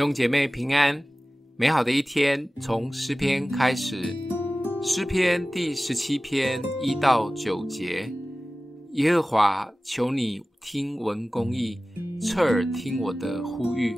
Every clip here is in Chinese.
兄姐妹平安，美好的一天从诗篇开始。诗篇第十七篇一到九节：耶和华，求你听闻公义，侧耳听我的呼吁。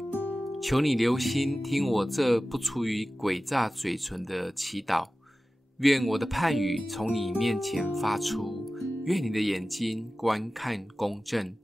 求你留心听我这不出于诡诈嘴唇的祈祷。愿我的判语从你面前发出，愿你的眼睛观看公正。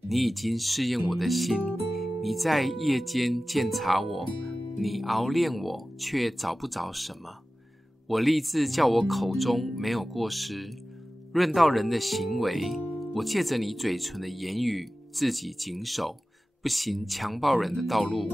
你已经试验我的心。你在夜间鉴察我，你熬炼我，却找不着什么。我立志叫我口中没有过失。论到人的行为，我借着你嘴唇的言语，自己谨守，不行强暴人的道路。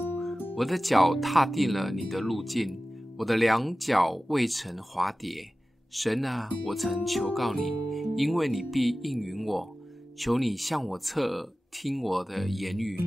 我的脚踏定了你的路径，我的两脚未曾滑跌。神啊，我曾求告你，因为你必应允我。求你向我侧耳。听我的言语，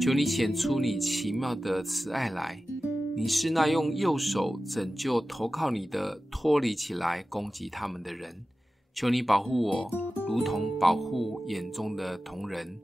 求你显出你奇妙的慈爱来。你是那用右手拯救投靠你的，脱离起来攻击他们的人。求你保护我，如同保护眼中的瞳人，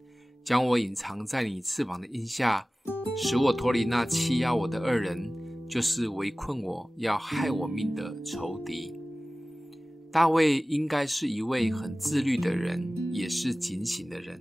将我隐藏在你翅膀的荫下，使我脱离那欺压我的恶人，就是围困我要害我命的仇敌。大卫应该是一位很自律的人，也是警醒的人。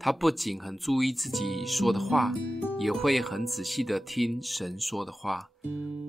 他不仅很注意自己说的话，也会很仔细地听神说的话。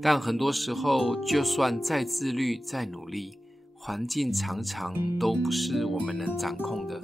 但很多时候，就算再自律、再努力，环境常常都不是我们能掌控的。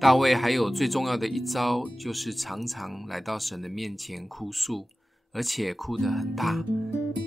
大卫还有最重要的一招，就是常常来到神的面前哭诉，而且哭得很大。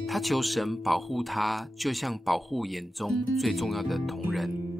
他求神保护他，就像保护眼中最重要的同人。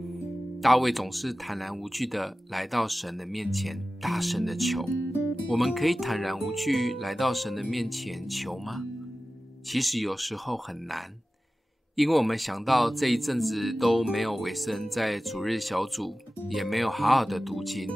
大卫总是坦然无惧地来到神的面前，大声地求。我们可以坦然无惧来到神的面前求吗？其实有时候很难，因为我们想到这一阵子都没有委身在主日小组，也没有好好的读经，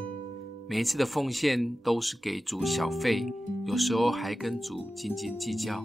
每一次的奉献都是给主小费，有时候还跟主斤斤计较，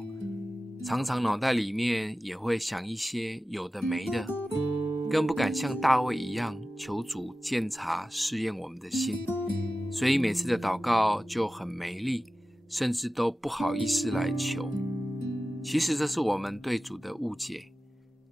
常常脑袋里面也会想一些有的没的。更不敢像大卫一样求主鉴察试验我们的心，所以每次的祷告就很没力，甚至都不好意思来求。其实这是我们对主的误解。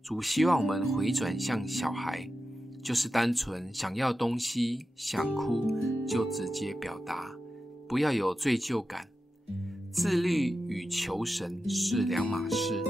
主希望我们回转向小孩，就是单纯想要东西、想哭就直接表达，不要有罪疚感。自律与求神是两码事，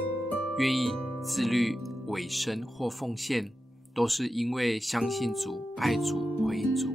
愿意自律委身或奉献。都是因为相信主、爱主、回应主，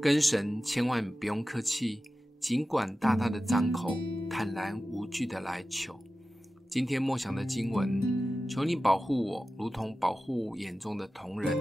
跟神千万不用客气，尽管大大的张口，坦然无惧的来求。今天默想的经文，求你保护我，如同保护眼中的瞳人，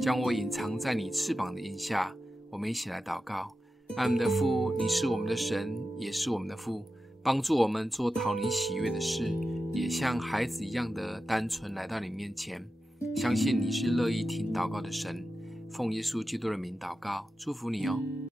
将我隐藏在你翅膀的荫下。我们一起来祷告：爱我们的父，你是我们的神，也是我们的父，帮助我们做讨你喜悦的事，也像孩子一样的单纯来到你面前。相信你是乐意听祷告的神，奉耶稣基督的名祷告，祝福你哦。